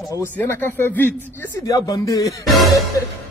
sasa usienda qu'à faire vite. Ici, dia bandé.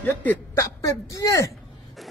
Il te tape bien.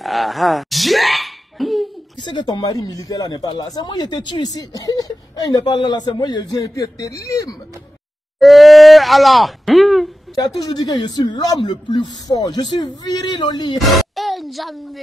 Aha. Tu sais que ton mari militaire là n'est pas là. C'est moi qui te tue ici. il n'est pas là, là c'est moi qui viens et puis te lime. Eh, Allah Tu as toujours dit que je suis l'homme le plus fort. Je suis viril au lit. Eh, Njambe.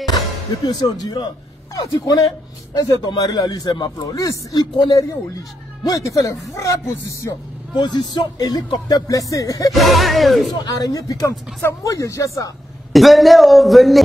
Et puis aussi on dira, ah, tu connais? Et c'est ton mari là, lui c'est ma plan. Lui, il connaît rien au lit. Moi, il te fait les vraies positions. Position hélicoptère blessé. Position araignée piquante. C'est moi qui gère ça. Venez, oh, venez.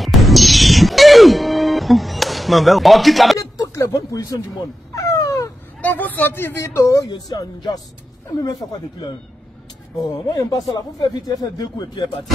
On quitte la... Toutes les bonnes positions du monde. Ah, donc vous sortez vite, oh, je suis en jas. Mais me fait quoi depuis là? Oh, moi j'aime pas ça là. Faut faire vite, il fait deux coups et puis elle est partie.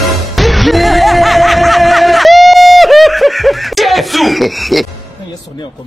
Il est sonné encore.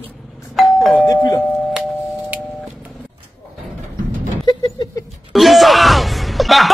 Oh, depuis là.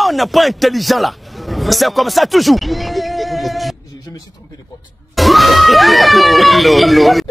On n'est pas intelligent là. C'est comme ça toujours. Je, je me suis trompé de porte. Non, non.